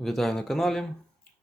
Вітаю на каналі.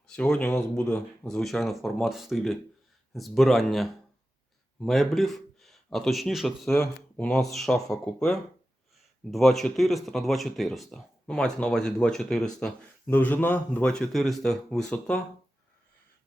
Сьогодні у нас буде звичайно формат в стилі збирання меблів. А точніше, це у нас шафа купе 2400 на 2400. Ну, мається на увазі 2400 довжина, 2400 висота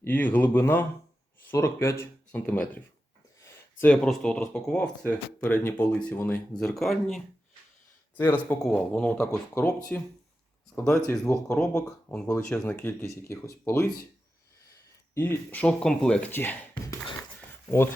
і глибина 45 см. Це я просто от розпакував. Це передні полиці, вони дзеркальні. Це я розпакував. Воно отак от в коробці. Складається із двох коробок, Вон величезна кількість якихось полиць. І що в комплекті? От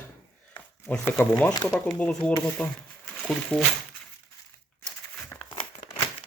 ось така бумажка так от була згорнута в кульку.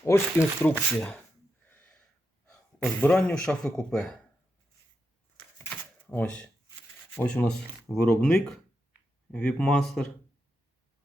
Ось інструкція по збиранню шафи купе. Ось. Ось у нас виробник Віпмастер.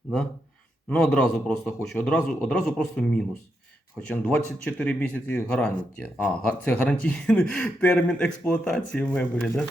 Да? Ну, одразу просто хочу. Одразу, одразу просто мінус. Хоча 24 місяці гарантія. А, це гарантійний термін експлуатації меблі, да?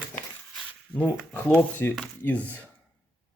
Ну, хлопці із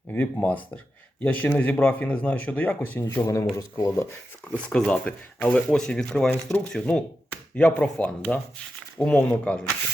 Віпмастер. Я ще не зібрав і не знаю щодо якості, нічого не можу сказати. Але ось я відкриваю інструкцію. Ну, я профан, да? умовно кажучи.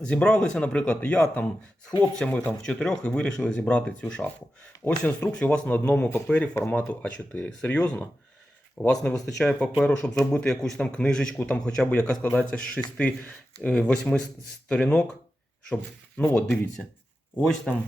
Зібралися, наприклад, я там з хлопцями там в чотирьох і вирішили зібрати цю шафу. Ось інструкція у вас на одному папері формату А4. Серйозно? У вас не вистачає паперу, щоб зробити якусь там книжечку, там хоча б яка складається з 6-8 сторінок. Щоб... Ну от, дивіться. Ось там.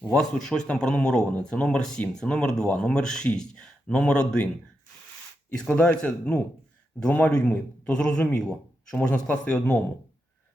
У вас тут щось там пронумероване. Це номер 7, це номер 2, номер 6, номер 1. І складається ну, двома людьми. То зрозуміло, що можна скласти і одному.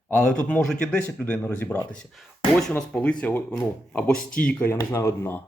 Але тут можуть і 10 людей не розібратися. Ось у нас полиця, ну, або стійка, я не знаю, одна.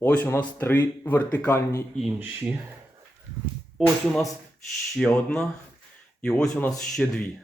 Ось у нас три вертикальні інші. Ось у нас ще одна. І ось у нас ще дві.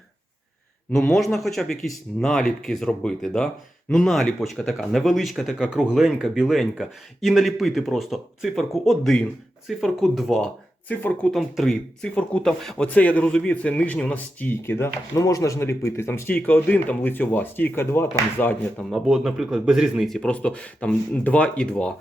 Ну, можна хоча б якісь наліпки зробити, да? Ну, наліпочка така, невеличка, така, кругленька, біленька. І наліпити просто циферку 1, циферку 2, циферку там 3, циферку там. Оце я розумію, це нижні у нас стійки. Да? Ну можна ж наліпити. Там стійка 1, там лицьова, стійка 2, там задня, там, або, наприклад, без різниці, просто там 2 і 2.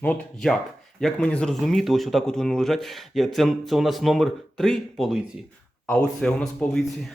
Ну от як? Як мені зрозуміти, ось отак от вони лежать. Це, це у нас номер 3 полиці, а оце у нас полиці.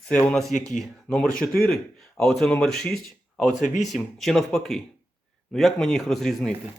Це у нас які? Номер 4, а оце номер 6, а оце 8 чи навпаки. Ну як мені їх розрізнити?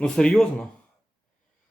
Ну серйозно?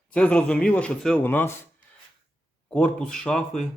Це зрозуміло, що це у нас корпус шафи.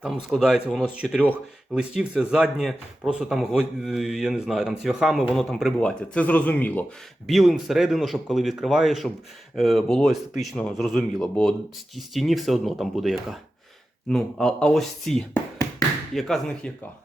Там складається воно з чотирьох листів, це заднє, просто там, е, я не знаю, там цвяхами воно там прибивається. Це зрозуміло. Білим всередину, щоб коли відкриваєш, щоб е, було естетично зрозуміло, бо стіні все одно там буде яка. Ну, а, а ось ці, яка з них яка?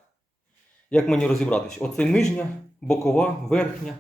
Як мені розібратися? Оце нижня, бокова, верхня.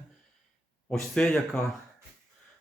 Ось це яка.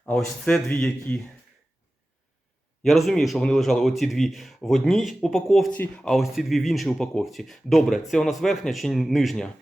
А ось це дві які. Я розумію, що вони лежали оці дві в одній упаковці, а ось ці дві в іншій упаковці. Добре, це у нас верхня чи нижня?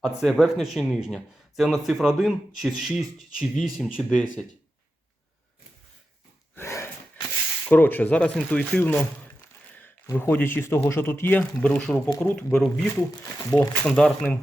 А це верхня чи нижня? Це у нас цифра 1, чи 6, чи 8, чи 10. Коротше, зараз інтуїтивно, виходячи з того, що тут є, беру шурупокрут, беру біту, бо стандартним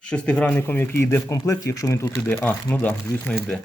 шестигранником, який йде в комплекті, якщо він тут йде. А, ну так, да, звісно, йде.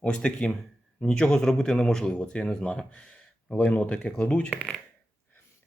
Ось таким. Нічого зробити неможливо, це я не знаю. Лайно таке кладуть.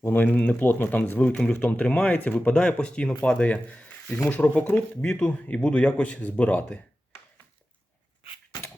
Воно неплотно там з великим люфтом тримається, випадає постійно, падає. Візьму шуропокрут, біту і буду якось збирати.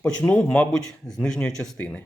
Почну, мабуть, з нижньої частини.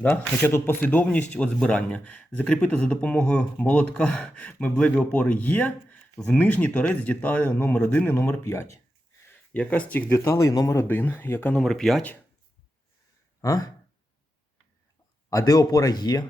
Да? Хоча тут послідовність от збирання. Закріпити за допомогою молотка меблеві опори є в нижній торець деталі номер 1 і номер 5. Яка з цих деталей номер 1? Яка номер 5? А? А де опора є?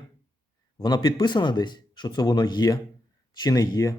Вона підписана десь, що це воно є чи не є.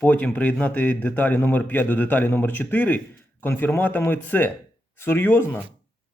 Потім приєднати деталі номер 5 до деталі номер 4 конфірматами С. Серйозно?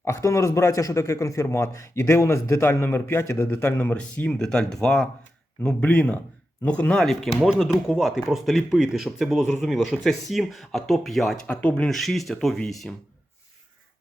А хто не розбирається, що таке конфірмат? І де у нас деталь номер 5, і де деталь номер 7, деталь 2. Ну бліна. Ну наліпки можна друкувати, просто ліпити, щоб це було зрозуміло, що це 7, а то 5, а то, блін, 6, а то 8.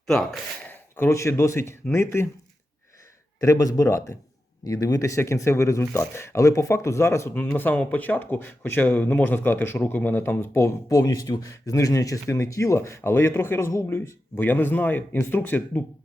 Так. Коротше, досить нити. Треба збирати і дивитися кінцевий результат. Але по факту зараз, от на самому початку, хоча не можна сказати, що руки в мене там повністю з нижньої частини тіла, але я трохи розгублююсь, бо я не знаю. Інструкція, ну.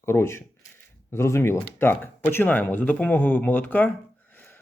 Коротше, Зрозуміло. Так, починаємо. За допомогою молотка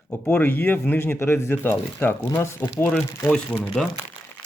опори є в нижній торець деталей. Так, у нас опори ось вони, да?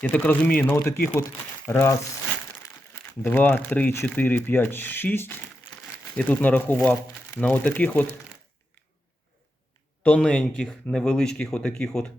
Я так розумію, на отаких от раз, два, три, чотири, п'ять, шість. Я тут нарахував. На отаких от тоненьких, невеличких отаких от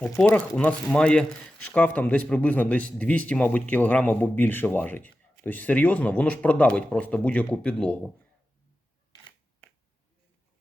опорах у нас має шкаф там десь приблизно десь 200, мабуть, кілограм або більше важить. Тобто, серйозно, воно ж продавить просто будь-яку підлогу.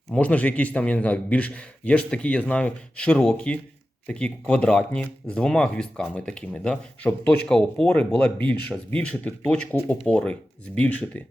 Можна ж якісь там, я не знаю, більш. Є ж такі, я знаю, широкі, такі квадратні, з двома гвістками такими, да? щоб точка опори була більша. Збільшити точку опори. Збільшити.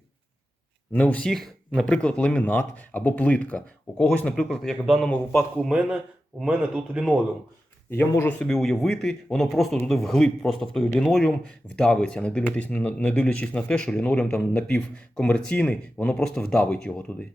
Не у всіх, наприклад, ламінат або плитка. У когось, наприклад, як в даному випадку у мене, у мене тут лінолеум. Я можу собі уявити, воно просто туди вглиб, просто в той лінолеум вдавиться, не дивлячись не дивлячись на те, що лінолеум там напівкомерційний, воно просто вдавить його туди.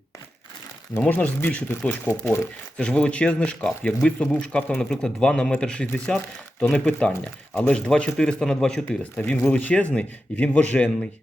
Ну можна ж збільшити точку опори. Це ж величезний шкаф. Якби це був шкаф, там, наприклад, 2 на 1,60 м, то не питання. Але ж 2,400 на 2,400. Він величезний і він важенний.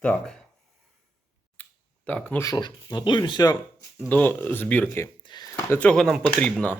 Так. Так, ну що ж, готуємося до збірки. Для цього нам потрібна,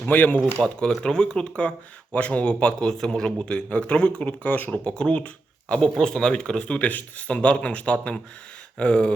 в моєму випадку, електровикрутка. В вашому випадку це може бути електровикрутка, шурупокрут, або просто навіть користуйтесь стандартним штатним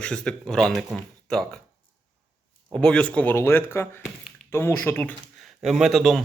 шестигранником. Так. Обов'язково рулетка, тому що тут е, методом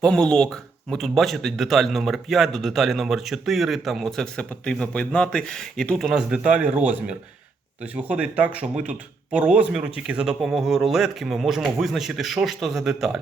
помилок. Ми тут бачите деталь номер 5 до деталі номер 4, там оце все потрібно поєднати. І тут у нас деталі розмір. Тобто виходить так, що ми тут по розміру, тільки за допомогою рулетки, ми можемо визначити, що ж то за деталь.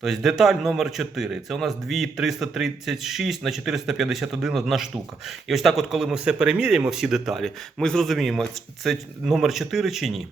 Тобто деталь номер 4 це у нас 2336 на 451 одна штука. І ось так, от, коли ми все переміряємо, всі деталі, ми зрозуміємо, це номер 4 чи ні.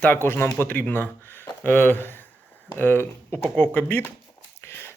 Також нам потрібна е, е, упаковка біт,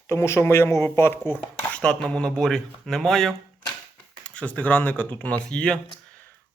тому що в моєму випадку в штатному наборі немає шестигранника. Тут у нас є.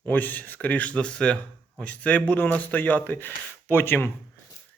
Ось, скоріш за все, ось цей буде у нас стояти. Потім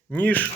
ніж,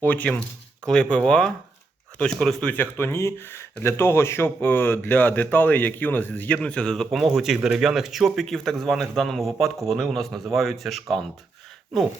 потім ПВА. Хтось користується, хто ні. Для того, щоб е, для деталей, які у нас з'єднуються за допомогою цих дерев'яних чопіків, так званих в даному випадку, вони у нас називаються шкант. Ну,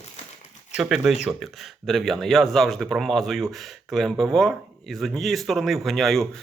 чопік да чопік дерев'яний. Я завжди промазую клеєм ПВА і з однієї сторони вганяю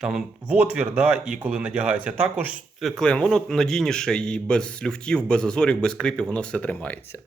там в отвір, да, і коли надягається також клеєм, воно надійніше і без люфтів, без зазорів, без крипів, воно все тримається.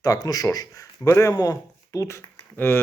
Так, ну що ж, беремо тут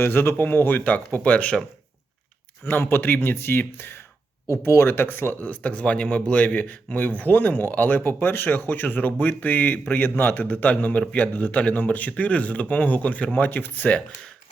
за допомогою, так, по-перше, нам потрібні ці упори, так, так звані меблеві, ми вгонимо, але, по-перше, я хочу зробити, приєднати деталь номер 5 до деталі номер 4 за допомогою конфірматів С.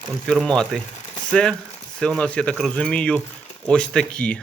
Конфірмати С, це у нас, я так розумію, ось такі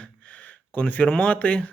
конфірмати.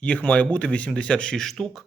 Їх має бути 86 штук.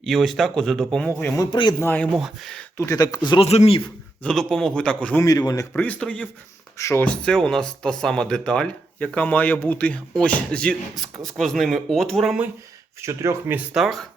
І ось так от за допомогою ми приєднаємо. Тут я так зрозумів за допомогою також вимірювальних пристроїв, що ось це у нас та сама деталь, яка має бути ось зі сквозними отворами в чотирьох містах.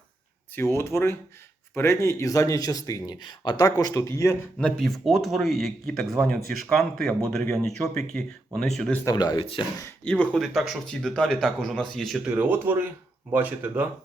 Ці отвори в передній і задній частині. А також тут є напівотвори, які так звані ці шканти або дерев'яні чопіки, вони сюди вставляються. І виходить так, що в цій деталі також у нас є чотири отвори. Бачите, да?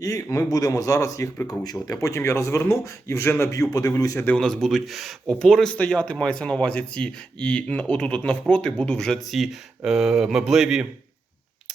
І ми будемо зараз їх прикручувати. А потім я розверну і вже наб'ю, подивлюся, де у нас будуть опори стояти, мається на увазі ці. І отут от навпроти буду вже ці е, меблеві,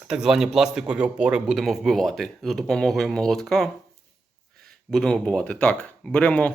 так звані пластикові опори будемо вбивати. За допомогою молотка будемо вбивати. Так, беремо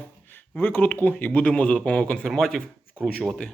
викрутку і будемо за допомогою конфірматів вкручувати.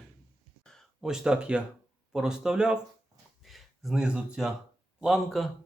Ось так я порозставляв. Знизу ця планка.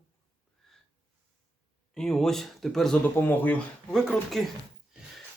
І ось тепер за допомогою викрутки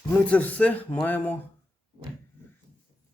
ми це все маємо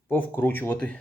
повкручувати.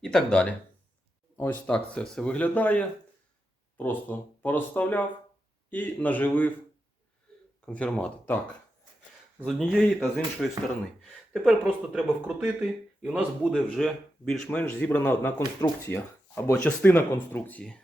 І так далі. Ось так це все виглядає. Просто порозставляв і наживив конфірмат. Так. З однієї та з іншої сторони. Тепер просто треба вкрутити, і у нас буде вже більш-менш зібрана одна конструкція або частина конструкції.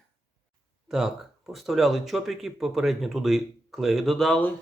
Так, Поставляли чопики, попередньо туди клею додали.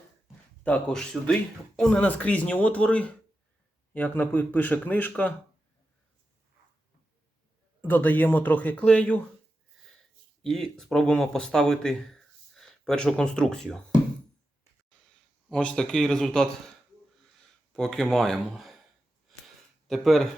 Також сюди. Вони наскрізні отвори, як пише книжка. Додаємо трохи клею і спробуємо поставити першу конструкцію. Ось такий результат поки маємо. Тепер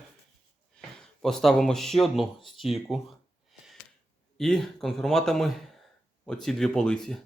поставимо ще одну стійку і конфірматами оці дві полиці.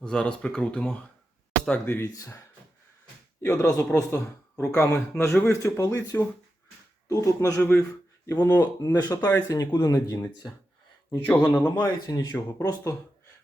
Зараз прикрутимо. Ось так дивіться. І одразу просто руками наживив цю полицю, тут от наживив, і воно не шатається, нікуди не дінеться. Нічого не ламається, нічого. Просто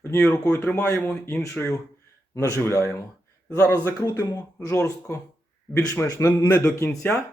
однією рукою тримаємо, іншою наживляємо. Зараз закрутимо жорстко, більш-менш не, до кінця,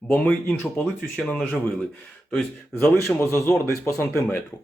бо ми іншу полицю ще не наживили. Тобто залишимо зазор десь по сантиметру.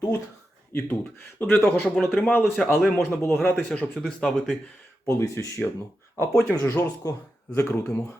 Тут і тут. Ну, для того, щоб воно трималося, але можна було гратися, щоб сюди ставити полицю ще одну. А потім вже жорстко закрутимо.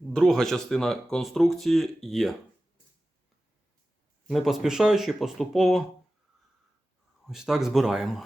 Друга частина конструкції є. Не поспішаючи, поступово ось так збираємо.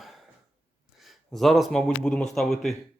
Зараз, мабуть, будемо ставити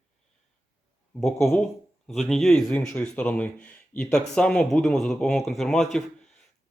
бокову з однієї і з іншої сторони. І так само будемо за допомогою конфірматів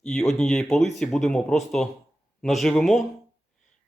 і однієї полиці будемо просто наживимо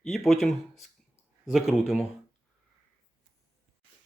і потім закрутимо.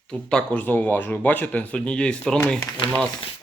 Тут також зауважую, бачите, з однієї сторони у нас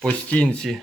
по стінці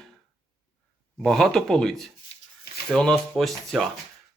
багато полиць. Це у нас ось ця.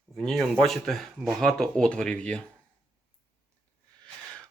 В ній, бачите, багато отворів є.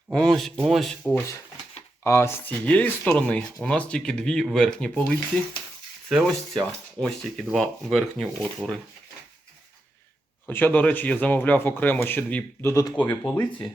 Ось, ось, ось. А з цієї сторони у нас тільки дві верхні полиці. Це ось ця. Ось тільки два верхні отвори. Хоча, до речі, я замовляв окремо ще дві додаткові полиці.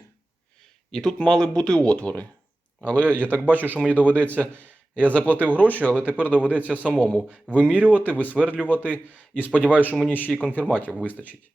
І тут мали бути отвори. Але я так бачу, що мені доведеться. Я заплатив гроші, але тепер доведеться самому вимірювати, висвердлювати. І сподіваюся, що мені ще й конфірматів вистачить.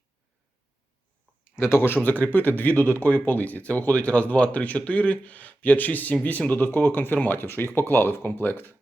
Для того, щоб закріпити дві додаткові полиці. Це виходить раз, два, три, чотири, п'ять, шість, сім, вісім додаткових конфірматів, що їх поклали в комплект.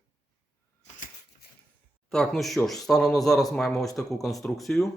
Так, ну що ж, станом на зараз маємо ось таку конструкцію.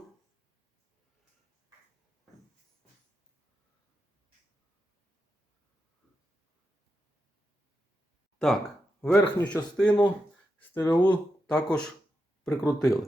Так, верхню частину стереу також прикрутили.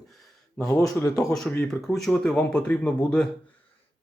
Наголошую, для того, щоб її прикручувати, вам потрібно буде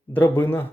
драбина,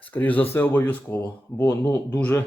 скоріш за все, обов'язково. Бо ну, дуже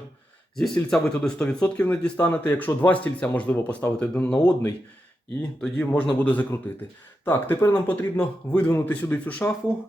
зі стільця ви туди 100% не дістанете. Якщо два стільця можливо поставити один на одний, і тоді можна буде закрутити. Так, тепер нам потрібно видвинути сюди цю шафу.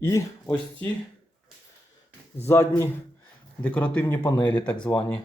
І ось ці задні декоративні панелі, так звані.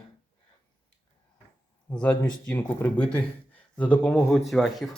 Задню стінку прибити за допомогою цвяхів.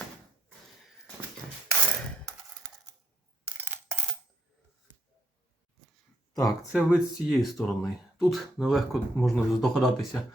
Так, це вид з цієї сторони. Тут нелегко можна здогадатися,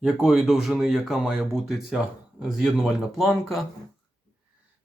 якої довжини, яка має бути ця з'єднувальна планка.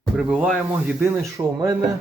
Прибиваємо. Єдине, що у мене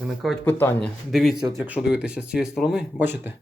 виникають питання. Дивіться, от якщо дивитися з цієї сторони, бачите,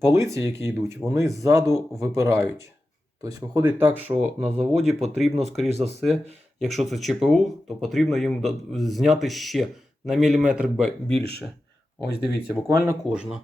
полиці, які йдуть, вони ззаду випирають. Тобто виходить так, що на заводі потрібно, скоріш за все, якщо це ЧПУ, то потрібно їм зняти ще на міліметр більше. Ось дивіться, буквально кожна.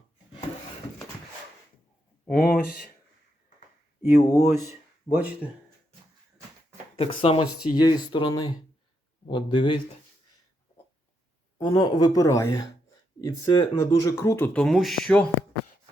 Ось. І ось. Бачите? Так само з цієї сторони. От дивіться. Воно випирає. І це не дуже круто, тому що.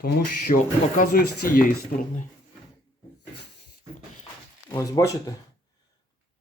Тому що показую з цієї сторони. Ось бачите?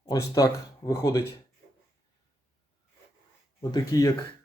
Ось так виходить. Отакі як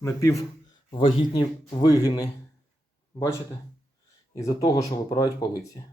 напіввагітні вигини. Бачите? Із-за того, що випирають полиці.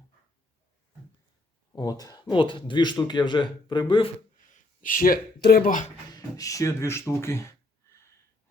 От. Ну от, дві штуки я вже прибив. Ще треба ще дві штуки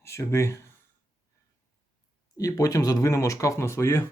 сюди. І потім задвинемо шкаф на своє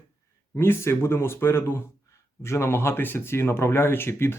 місце і будемо спереду вже намагатися ці направляючі під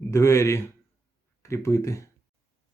двері кріпити.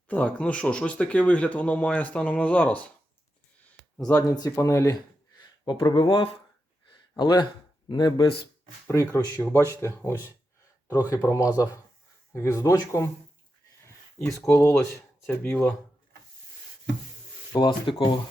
Так, ну що ж, ось такий вигляд воно має станом на зараз. Задні ці панелі поприбивав, але не без прикрощів. Бачите, ось трохи промазав гвіздочком і скололась ця біла пластикова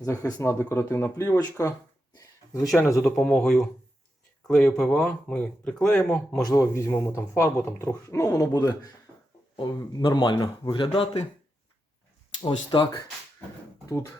захисна декоративна плівочка. Звичайно, за допомогою клею ПВА ми приклеїмо, можливо, візьмемо там фарбу, там трохи. Ну, воно буде нормально виглядати. Ось так. Тут.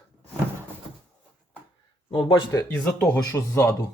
Ну, от бачите, із-за того, що ззаду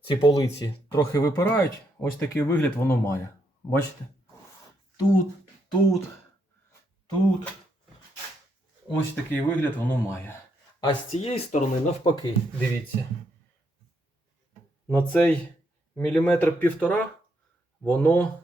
ці полиці трохи випирають, ось такий вигляд воно має. Бачите? Тут, тут, тут. Ось такий вигляд воно має. А з цієї сторони, навпаки, дивіться. На цей міліметр півтора воно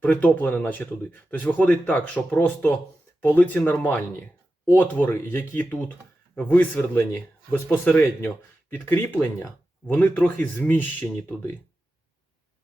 притоплене, наче туди. Тобто виходить так, що просто полиці нормальні. Отвори, які тут висвердлені безпосередньо під кріплення, вони трохи зміщені туди.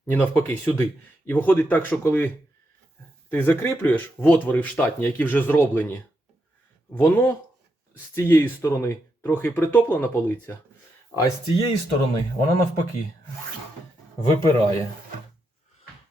Ні, навпаки, сюди. І виходить так, що коли ти закріплюєш в отвори в штатні, які вже зроблені, воно з цієї сторони трохи притоплена полиця, а з цієї сторони вона навпаки випирає.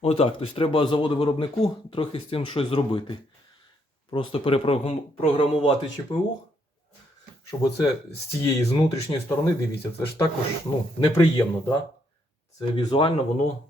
Отак. Тобто треба заводу виробнику трохи з цим щось зробити. Просто перепрограмувати ЧПУ, щоб оце з цієї з внутрішньої сторони, дивіться, це ж також ну, неприємно, да? Це візуально воно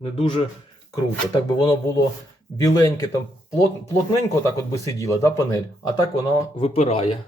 не дуже круто. Так би воно було біленьке, там плот, плотненько так от би сиділа, да, панель, а так вона випирає.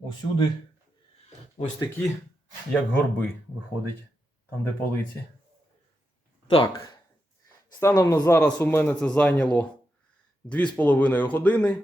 Усюди ось такі, як горби, виходить, там де полиці. Так. Станом на зараз у мене це зайняло 2,5 години.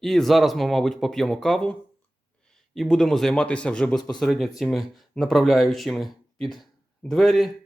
І зараз ми, мабуть, поп'ємо каву і будемо займатися вже безпосередньо цими направляючими під двері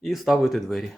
і ставити двері.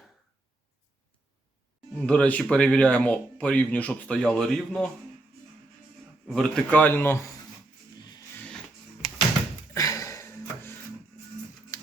До речі, перевіряємо по рівню, щоб стояло рівно, вертикально.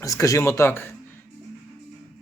Скажімо так,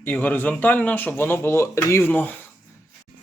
і горизонтально, щоб воно було рівно.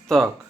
Так,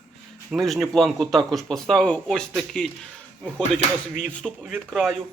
нижню планку також поставив. Ось такий. Виходить у нас відступ від краю.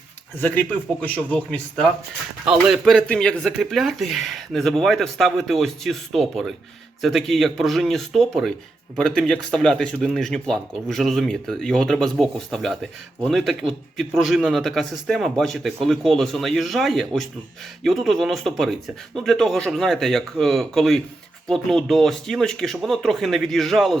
Закріпив поки що в двох містах. Але перед тим як закріпляти, не забувайте вставити ось ці стопори. Це такі як пружинні стопори. Перед тим як вставляти сюди нижню планку, ви ж розумієте, його треба збоку вставляти. Вони так, от підпружинена така система, бачите, коли колесо наїжджає, ось тут, і отут от воно стопориться. Ну для того, щоб знаєте, як е, коли вплотну до стіночки, щоб воно трохи не від'їжджало,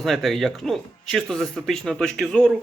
знаєте, як ну чисто з естетичної точки зору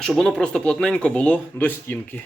щоб воно просто плотненько було до стінки.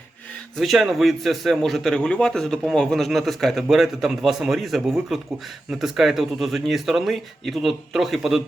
Звичайно, ви це все можете регулювати за допомогою, ви натискаєте, берете там два саморізи або викрутку, натискаєте отут з однієї сторони, і тут трохи подо...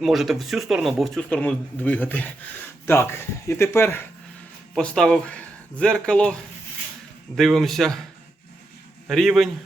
можете в цю сторону або в цю сторону двигати. Так, і тепер поставив дзеркало, дивимося рівень.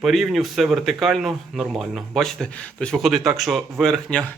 По рівню все вертикально, нормально. Бачите? Тобто виходить так, що верхня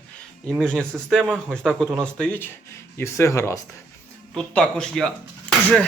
і нижня система ось так от у нас стоїть і все гаразд. Тут також я вже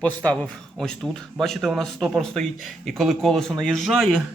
поставив ось тут. Бачите, у нас стопор стоїть. І коли колесо наїжджає,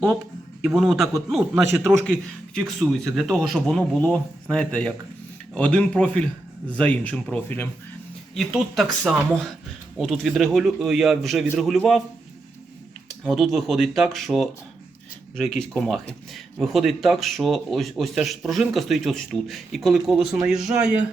оп, і воно отак от, ну, наче трошки фіксується для того, щоб воно було, знаєте, як один профіль за іншим профілем. І тут так само. Отут відрегулю... я вже відрегулював. Отут виходить так, що вже якісь комахи. Виходить так, що ось ось ця ж пружинка стоїть ось тут. І коли колесо наїжджає,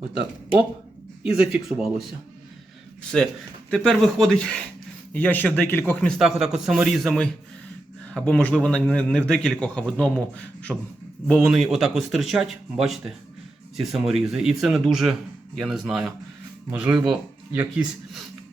ось так, оп, і зафіксувалося. Все. Тепер виходить, я ще в декількох містах отак от саморізами, або, можливо, не в декількох, а в одному, щоб, бо вони отак от стирчать, бачите, ці саморізи. І це не дуже, я не знаю, можливо, якісь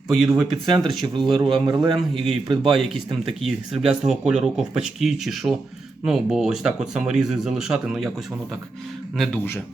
поїду в епіцентр чи в Леруа Мерлен і придбаю якісь там такі сріблястого кольору ковпачки чи що. Ну, бо ось так от саморізи залишати, ну якось воно так не дуже.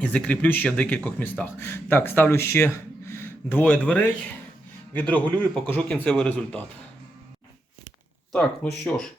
І закріплю ще в декількох містах. Так, ставлю ще двоє дверей, відрегулюю і покажу кінцевий результат. Так, ну що ж,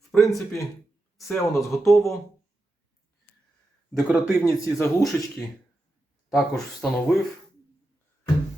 в принципі, все у нас готово. Декоративні ці заглушечки також встановив,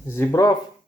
зібрав.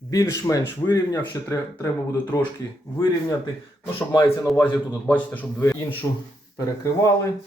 Більш-менш вирівняв, ще треба буде трошки вирівняти. Ну, щоб мається на увазі тут, от бачите, щоб двері іншу перекривали.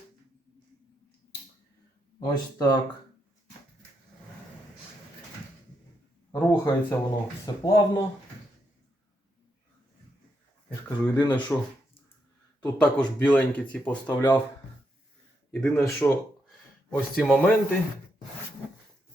Ось так. Рухається воно все плавно. Я ж кажу, єдине, що Тут також біленькі ці поставляв. Єдине, що ось ці моменти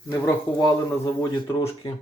не врахували на заводі трошки.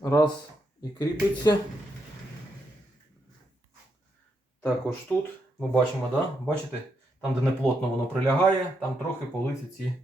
Раз і кріпиться. Також тут ми бачимо, да? бачите, там, де неплотно воно прилягає, там трохи полиці ці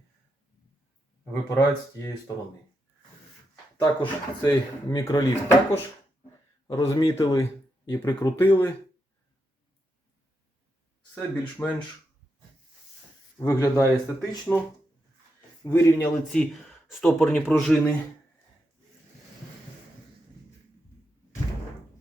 випирають з тієї сторони. Також цей мікроліфт також розмітили і прикрутили. Все більш-менш виглядає естетично. Вирівняли ці стопорні пружини.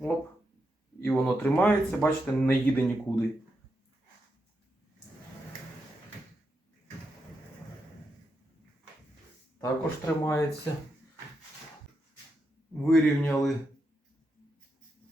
Оп. І воно тримається, бачите, не їде нікуди. Також тримається. Вирівняли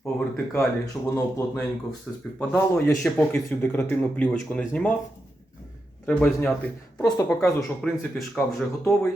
по вертикалі, щоб воно плотненько все співпадало. Я ще поки цю декоративну плівочку не знімав. Треба зняти. Просто показую, що в принципі шкаф вже готовий.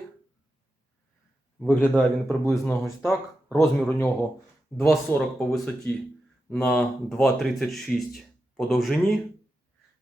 Виглядає він приблизно ось так. Розмір у нього 2,40 по висоті на 2,36 по довжині.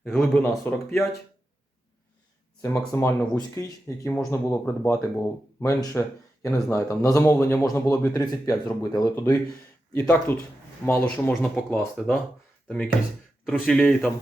Глибина 45. Це максимально вузький, який можна було придбати, бо менше, я не знаю, там на замовлення можна було б і 35 зробити, але туди і так тут мало що можна покласти. Да? Там якісь трусілей там,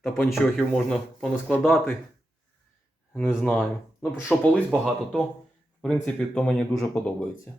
та панчохів можна понаскладати. Не знаю. Ну, що полись багато, то в принципі то мені дуже подобається.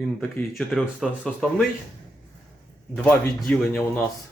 Він такий чотирьохсоставний. Два відділення у нас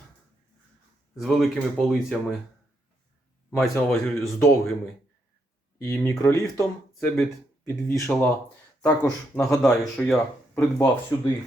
з великими полицями. Мається на увазі з довгими і мікроліфтом. Це від підвішала. Також нагадаю, що я придбав сюди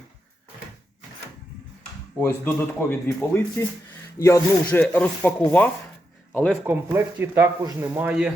ось додаткові дві полиці. Я одну вже розпакував, але в комплекті також немає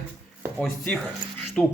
ось цих штук.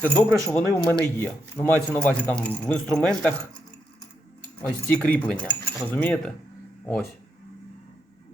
Це добре, що вони у мене є. Ну, мається на увазі там в інструментах ось ці кріплення. Розумієте? Ось.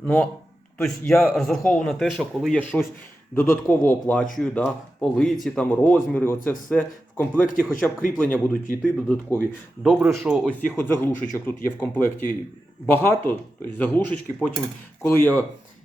Ну, тобто я розраховував на те, що коли я щось додатково оплачую, да, полиці, там, розміри, оце все в комплекті хоча б кріплення будуть йти додаткові. Добре, що ось цих от заглушечок тут є в комплекті багато. Тобто заглушечки, потім, коли я,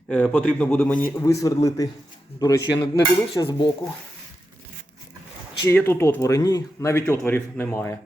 е, потрібно буде мені висвердлити. До речі, я не, дивився збоку. Чи є тут отвори? Ні, навіть отворів немає.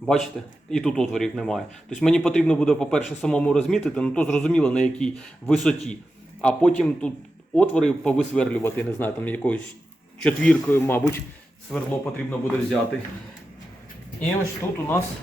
Бачите? І тут отворів немає. Тобто мені потрібно буде, по-перше, самому розмітити, ну то зрозуміло на якій висоті. А потім тут отвори повисверлювати, не знаю, там якоюсь четвіркою, мабуть, свердло потрібно буде взяти. І ось тут у нас.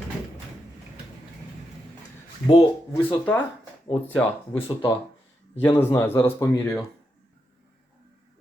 Бо висота, оця висота, я не знаю, зараз поміряю.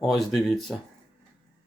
Ось дивіться.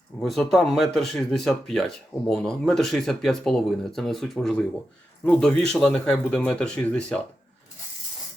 Висота 1,65 м, умовно. 1,65 з половиною, це не суть важливо. Ну, до вішала нехай буде 1,60 м.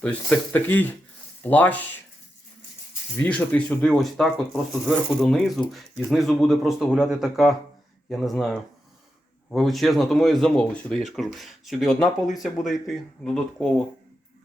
Тобто так, такий плащ вішати сюди ось так, от просто зверху донизу, і знизу буде просто гуляти така, я не знаю, величезна, тому я замовив сюди, я ж кажу. Сюди одна полиця буде йти додатково.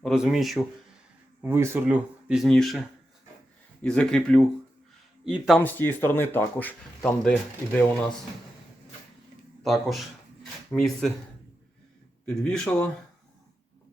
Розміщу, висверлю пізніше і закріплю. І там з тієї сторони також, там, де йде у нас також місце підвішало.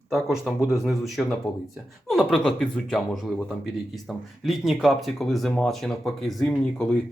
Також там буде знизу ще одна полиця. Ну, наприклад, під взуття, можливо, там під якісь там літні капці, коли зима, чи навпаки, зимні, коли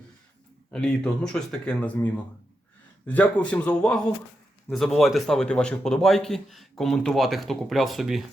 літо. Ну, щось таке на зміну. Дякую всім за увагу. Не забувайте ставити ваші вподобайки, коментувати, хто купляв собі,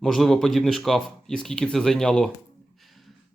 можливо, подібний шкаф і скільки це зайняло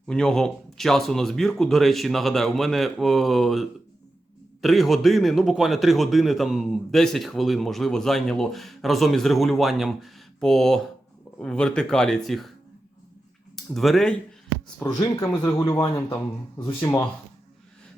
у нього часу на збірку. До речі, нагадаю, у мене о, 3 години, ну буквально 3 години, там 10 хвилин, можливо, зайняло разом із регулюванням по вертикалі цих дверей з пружинками з регулюванням, там з усіма.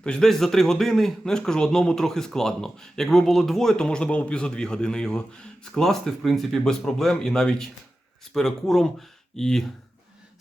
Тобто десь за 3 години, ну я ж кажу, одному трохи складно. Якби було двоє, то можна було б і за 2 години його скласти, в принципі, без проблем, і навіть з перекуром, і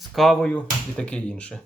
з кавою, і таке інше.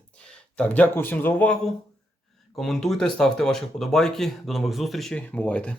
Так, дякую всім за увагу. Коментуйте, ставте ваші вподобайки. До нових зустрічей. Бувайте!